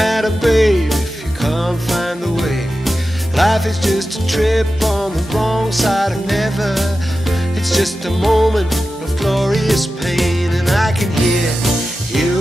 matter, babe, if you can't find the way. Life is just a trip on the wrong side of never. It's just a moment of glorious pain, and I can hear you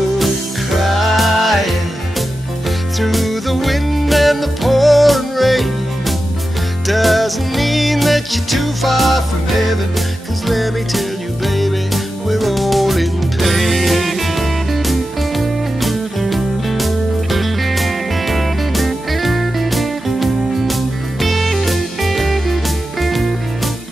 crying through the wind and the pouring rain. Doesn't mean that you're too far.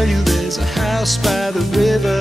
Tell you there's a house by the river,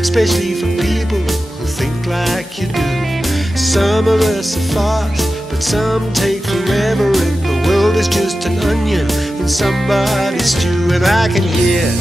especially for people who think like you do. Some of us are fast, but some take forever, and the world is just an onion in somebody's stew. And I can hear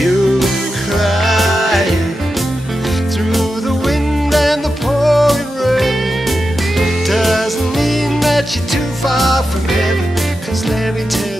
you crying through the wind and the pouring rain. Doesn't mean that you're too far from heaven, cause let me tell you,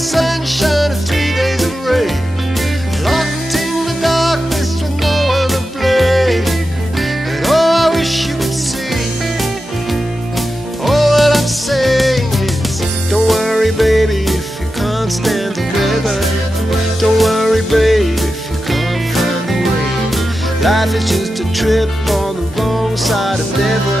life is just a trip on the wrong side of never.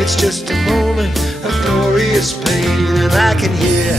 It's just a moment of glorious pain, and I can hear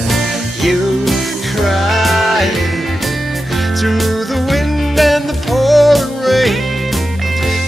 you crying through the wind and the pouring rain.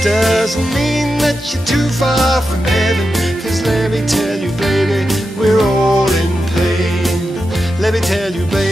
Doesn't mean that you're too far from heaven, cause let me tell you, baby, we're all in pain. Let me tell you, baby.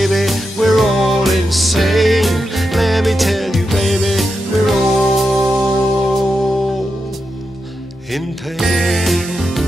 hinterher.